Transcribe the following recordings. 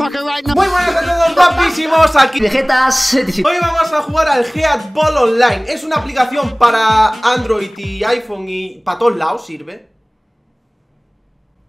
motherfucker right now. Muy buenas a todos, guapísimos, aquí Vegetas. Hoy vamos a jugar al Heat Ball Online Es una aplicación para Android y iPhone y para todos lados sirve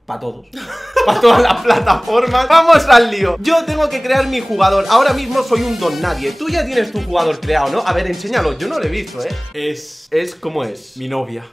para todos Para todas las plataformas Vamos al lío Yo tengo que crear mi jugador Ahora mismo soy un don nadie Tú ya tienes tu jugador creado, ¿no? A ver, enséñalo Yo no lo he visto, ¿eh? Es Es como es mi novia.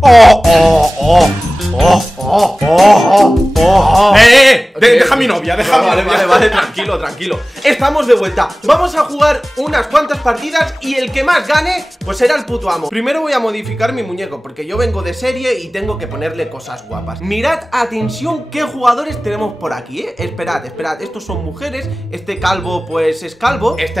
Venga ya ¡Oh, oh, oh! ¡Oh, oh, oh, oh! oh. ¡Eh, eh! De- deja a mi novia, deja a mi Vale, novia. vale, vale, tranquilo, tranquilo Estamos de vuelta Vamos a jugar unas cuantas partidas Y el que más gane, pues será el puto amo Primero voy a modificar mi muñeco Porque yo vengo de serie y tengo que ponerle cosas guapas Mirad, atención, qué jugadores tenemos por aquí, eh Esperad, esperad, estos son mujeres Este calvo, pues es calvo Este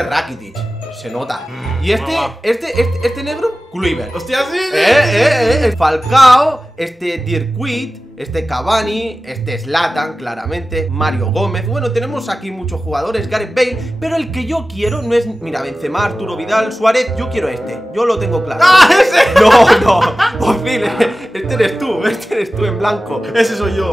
es Rakitic, se nota Y este, ah. este, este, este negro, Kluivert ¡Hostia, sí! eh, eh, eh, Falcao, este Dirkweed, este Cavani, este Slatan, claramente, Mario Gómez. Bueno, tenemos aquí muchos jugadores, Gareth Bale, pero el que yo quiero no es, mira, Benzema, Arturo Vidal, Suárez, yo quiero este. Yo lo tengo claro. ¡Ah, ese! No, no, Ozil, este eres tú, este eres tú en blanco. Ese soy yo.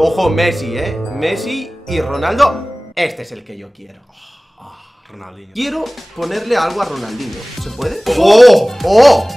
Ojo, Messi, eh. Messi y Ronaldo. Este es el que yo quiero. Ronaldinho. Quiero ponerle algo a Ronaldinho. ¿Se puede? ¡Oh! ¡Oh!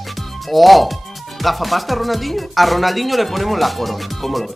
¡Oh! ¿Gafapasta a Ronaldinho? A Ronaldinho le ponemos la corona. ¿Cómo lo ves?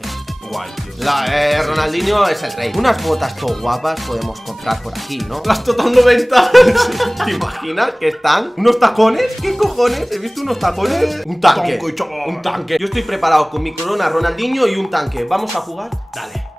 Guay, tío. La, eh, Ronaldinho es el rey. Unas botas todo guapas podemos comprar por aquí, ¿no? Las total 90. ¿Te imaginas que están? ¿Unos tacones? ¿Qué cojones? ¿He visto unos tacones? Un tanque. Un tanque. Yo estoy preparado con mi corona, Ronaldinho y un tanque. ¿Vamos a jugar? Dale.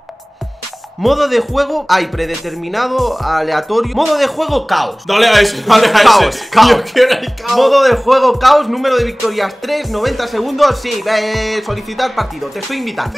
Modo de juego, hay predeterminado, aleatorio. Modo de juego, caos. Dale a ese, dale a Caos, ese. caos. Yo quiero el caos. Modo de juego caos, número de victorias 3, 90 segundos. Sí, eh, solicitar partido, te estoy invitando.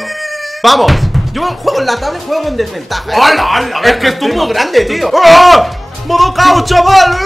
¡Vamos! Yo juego en la tablet, juego en desventaja. ¿eh? ¡Hala, hala! Es que es muy grande, tío. ¡Ah! ¡Modo caos, chaval!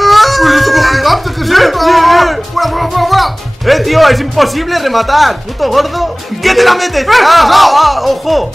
¡Uy, somos gigantes, ¿qué es esto? yeah. ¡Fuera, fuera, fuera, fuera! ¡Eh, tío! Es imposible rematar. ¡Puto gordo! ¿Qué te la metes? ¡Eh, ¡Ah, ah, ah, ojo!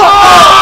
¡Ah!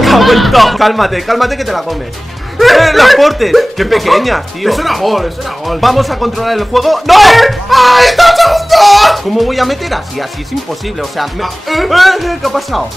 Me cago en todo. Cálmate, cálmate que te la comes. ¡Eh, las portes! ¡Qué pequeñas, tío! Eso era gol, eso era gol. Vamos a controlar el juego. ¡No! ¡Ay, está un segundo! ¿Cómo voy a meter así? Así es imposible, o sea... me- Ah, ¿Eh? eh. eh, ¿Qué ha pasado?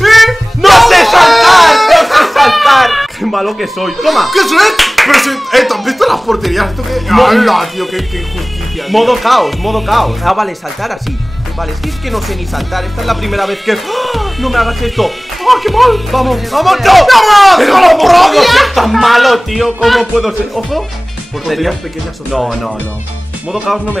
¿Eh? ¡No sé saltar! ¡No sé saltar! ¡Qué malo que soy! ¡Toma! ¿Qué es esto? Pero si, eh, ¿te has visto las porterías? ¿Esto qué? ¡Hala, tío! ¡Qué, qué injusticia! tío. Modo caos, modo caos Ah, vale, saltar así Vale, es que es que no sé ni saltar Esta es la primera vez que... ¡Ah! ¡No me hagas esto! ¡Ah, qué mal! ¡Vamos, vamos! ¡No! ¡Vamos! ¡Pero ¡Vamos, cómo puedo ser tan malo, tío! ¿Cómo puedo ser? ¡Ojo! Porterías pequeñas son No, no, no Modo caos no me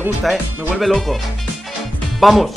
gusta, eh Me vuelve loco Vamos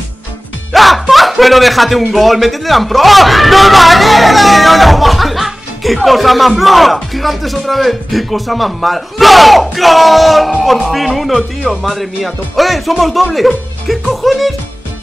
¡Ah! Pero déjate un gol, métete en pro ¡Ah! ¡No vale! ¡No, no vale! ¡Qué cosa más mala! ¡No! ¡Gigantes otra vez! ¡Qué cosa más mala! ¡No! ¡Gol! Por fin uno, tío. Madre mía. to- ¡Eh! ¡Somos doble! ¿Qué cojones?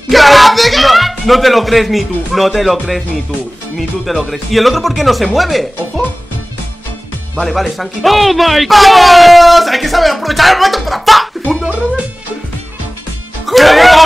¡Qué grande, qué no, no te lo crees ni tú. No te lo crees ni tú. Ni tú te lo crees. ¿Y el otro por qué no se mueve? ¡Ojo! Vale, vale, se han quitado. Oh my god! ¡Vamos! Hay que saber aprovechar el momento para ¡pa! ¡Fondo, Robert!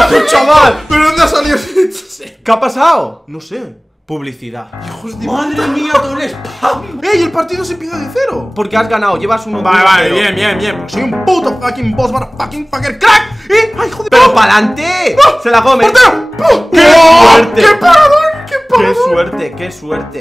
¡Qué chaval! ¿Pero dónde ha salido esto? ¿Qué ha pasado? No sé. Publicidad. Hijos de Madre mía, doble spam. ¡Ey! El partido se empieza de cero. Porque has ganado, llevas uno. Vale, vale, bien, bien, bien. Soy un puto fucking boss, fucking fucker crack. ¿Eh? ¡Ay, joder! ¡Pero pa'lante! ¡Se la come! ¡Portero! ¡Qué suerte! ¡Qué paradón! ¡Qué suerte, qué suerte!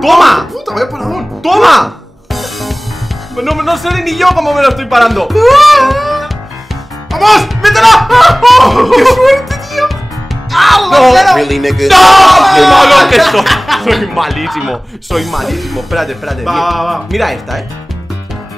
¡Toma! ¡Puta, vaya paradón! ¡Toma! No, no sé ni yo cómo me lo estoy parando. ¡Vamos! ¡Métela! ¡Oh! ¡Qué suerte, tío! ¡Ah, cero! Really, nigga? ¡No! ¡Qué malo que soy! Soy malísimo, soy malísimo. Espérate, espérate. Va, mira, va, va. mira esta, eh.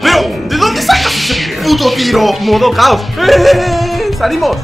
¡Pero! ¿De dónde sacas ese puto tiro? Modo caos. ¡Eh, eh, eh! ¡Salimos!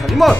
¡Salimos!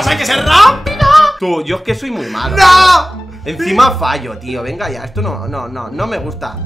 ¡Vamos! ¡Hay que ser rápido! Tú, yo es que soy muy malo. ¡No! Encima fallo, tío. Venga ya, esto no, no, no, no me gusta.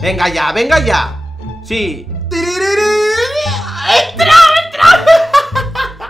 Venga ya, venga ya. Sí. ¡Entra, entra!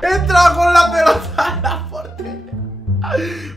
¡Entra con la pelota en la portería!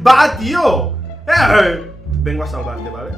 ¡Va, tío! Eh, Vengo a salvarte, ¿vale?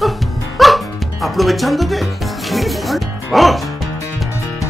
¡Ah! ¡Ah! ¡Aprovechándote! ¡Vamos!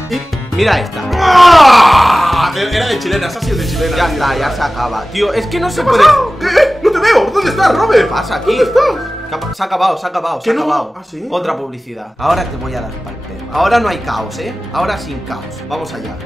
Y mira esta. ¡Ah! Era de chilena, esa ha sido de chilena. Ya tío. está, ya se acaba. Tío, es que no se ¿Qué ha puede. ¿Qué? ¡No te veo! ¿Dónde estás, Robert? ¿Qué pasa aquí? ¿Dónde estás? ¿Qué ha pa- Se ha acabado, se ha acabado, se ¿Que ha no? acabado. ¿Ah, sí? Otra publicidad. Ahora te voy a dar pal. Ahora no hay caos, ¿eh? Ahora sin caos. Vamos allá.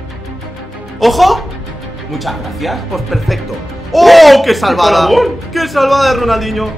¡Ojo! Muchas gracias. Pues perfecto. ¡Oh! ¡Qué salvada! ¡Qué salvada de Ronaldinho!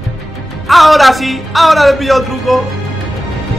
Ahora sí, ahora le he pillado el truco.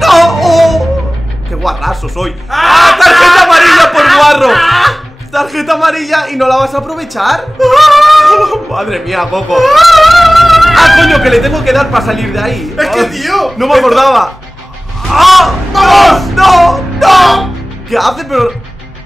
¡No! ¡Oh! ¡Qué guarrazo soy! ¡Ah! ¡Tarjeta amarilla por guarro! ¡Tarjeta amarilla y no la vas a aprovechar! ¡Madre mía, Coco! ¡Ah, coño! Que le tengo que dar para salir de ahí. Es que, Ah, tío, No me acordaba. ¡Ah! ¡Vamos! ¡No! ¡No! ¿Qué hace? Pero.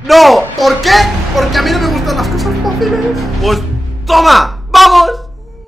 ¡No! ¿Por qué? Porque a mí no me gustan las cosas fáciles. Pues. ¡Toma! ¡Vamos!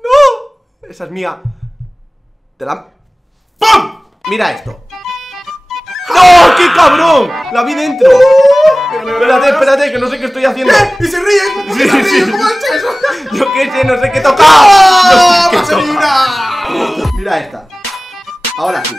¡No! Esa es mía. Te la. ¡Pum! Mira esto. ¡No! ¡Qué cabrón! La vi dentro. Espérate, espérate, que no sé qué estoy haciendo. ¡Y se ríe! ¿Por qué Sí, se ríe? sí. ¿Cómo ha hecho eso? Yo qué sé, no sé qué tocar. ¡Oh! No sé qué. Mira esta. Ahora sí.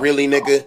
Really, nigga?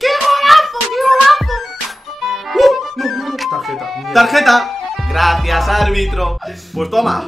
No, no, no. Tarjeta. Mierda. Tarjeta. Gracias, árbitro. Pues toma.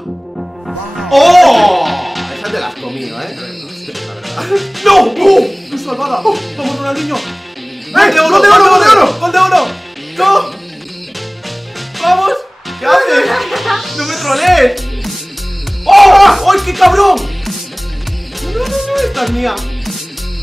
¡Oh! Esa te la has comido, ¿eh? ¡No! ¡Oh! ¡Qué salvada! ¡Oh! ¡Vamos, Ronaldinho! ¡Gol de oro! ¡Gol de oro, gol de oro! ¡Gol de oro! ¡No! ¡Vamos! ¿Qué haces? ¡No me trolees! ¡Oh! ¡Ay, qué cabrón! No, no, no, no, esta es mía.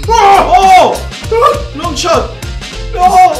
¡Oh! ¡Oh! ¡Long shot! ¡No!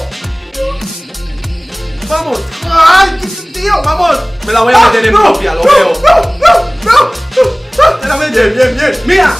¡Vamos! ¡Ay, qué tío! ¡Vamos! Me la voy a meter en propia, lo veo. ¡No, no, no! ¡Te la metes! Bien, bien, bien. ¡Mira!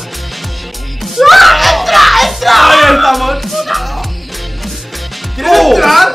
¡Entra, entra! ¡Ahí estamos! ¿Quieres ¡Oh! entrar?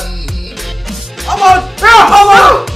¡Vamos! ¡Ah! ¡Vamos!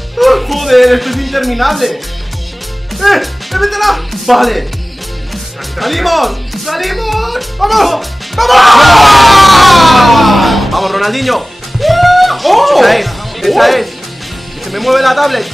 ¡Joder, esto es interminable! ¡Eh! ¡Eh, métela! ¡Vale! ¡Salimos! ¡Salimos! ¡Vamos! ¡Vamos! ¡Vamos, Ronaldinho! ¡Oh! Esa es, se me mueve la tablet.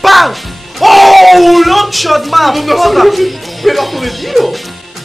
¡Pam! ¡Oh! ¡Long shot más! ¿Dónde ha salido ese pedazo de tiro?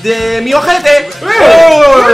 ¡De mi ojete! ¡Eh! ¡Oh!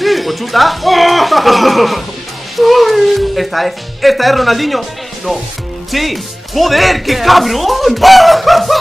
¡Eh! Pues chuta. Esta es. Esta es Ronaldinho. No. Sí. Joder, qué cabrón.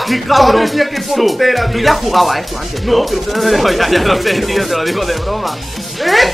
Qué cabrón. Madre mía, qué portera, Tú, tú tío. ya jugabas esto antes. No, juro. No, ya, ya lo sé, tío. Te lo digo de broma. ¡Eh!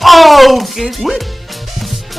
¡Oh! ¿Qué? ¡Uy!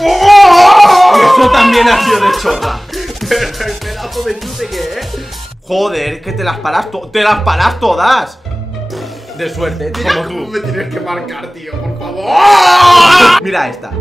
¡Oh! Eso también ha sido de chorra. El pedazo de chute que es. Joder, es que te las paras te las paras todas. De suerte, Mira como cómo tú. me tienes que marcar, tío, por favor. Mira esta.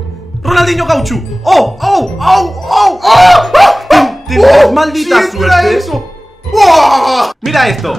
Ronaldinho Gauchu. ¡Oh! ¡Oh! ¡Oh! ¡Oh! ¡Oh! Tendrás maldita sí, era suerte. eso! ¡Oh! Mira esto.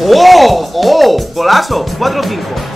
¡Oh! ¡Oh! Golazo. 4-5.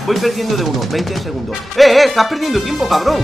Voy perdiendo de uno. 20 segundos. ¡Eh, eh! Estás perdiendo tiempo, cabrón.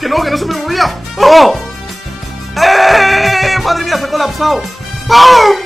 ¡Que no, que no se me movía! ¡Oh! ¡Eh! ¡Madre mía, se ha colapsado! ¡Pam!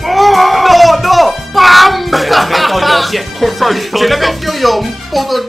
¡Oh! ¡No, no! ¡Pam! Me la meto yo, si es que soy Si le metió yo un puto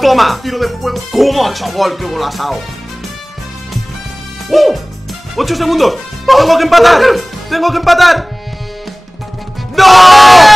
Toma. tiro de fuego. ¿Cómo, chaval? ¡Qué golazao! ¡Uh! ¡Ocho segundos! ¡Tengo que empatar! ¡Tengo que empatar! ¡No! ¡No!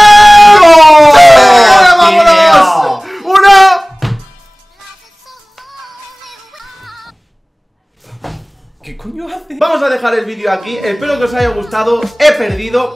¿Qué coño hace? Vamos a dejar el vídeo aquí. Espero que os haya gustado. He perdido.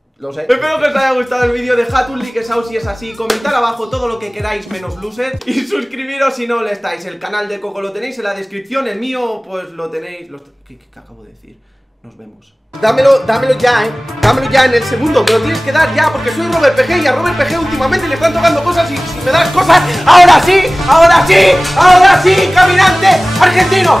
Lo sé. Espero que os haya gustado el vídeo. Dejad un like out si es así. Comentad abajo todo lo que queráis menos loser. Y suscribiros si no lo estáis. El canal de Coco lo tenéis en la descripción. El mío, pues lo tenéis. ¿Qué, qué acabo de decir? Nos vemos. Dámelo, dámelo ya, eh. Dámelo ya en el segundo. Me lo tienes que dar ya porque soy Robert PG y a Robert PG últimamente le están tocando cosas y si me das cosas. ¡Ahora sí! ¡Ahora sí! ¡Ahora sí! ¡Caminante! ¡Argentino!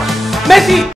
¡Messi!